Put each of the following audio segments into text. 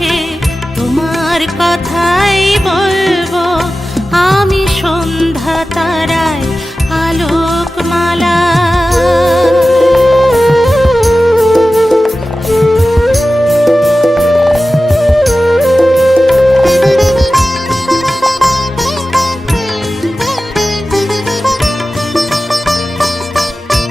আকাশে তোমার কথায়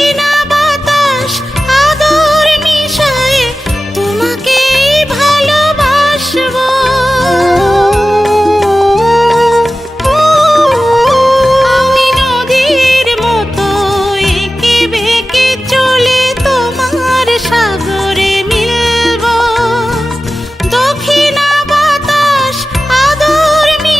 Marina.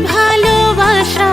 ভালোবাসা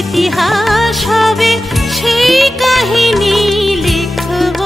ইতিহাস হবে সেই কাহিনী লিখব।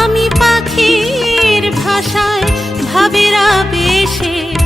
আমি পাখির ভাষায় ভাবেরা বেশে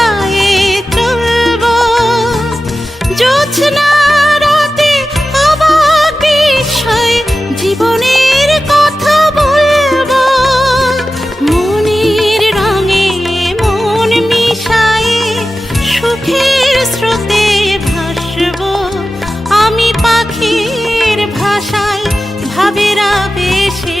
এসে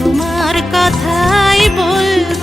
তোমার কথাই বলব।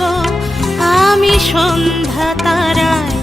আমি সন্ধ্যা তারায়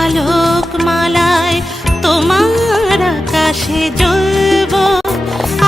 আলোক মালায় তোমার আকাশে জ্বলব।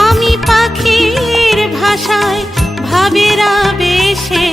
আমি পাখির ভাষায়, ভাবের আবেশে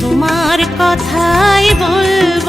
তোমার কথাই বলব।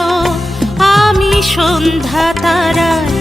আমি সন্ধ্যা তারায়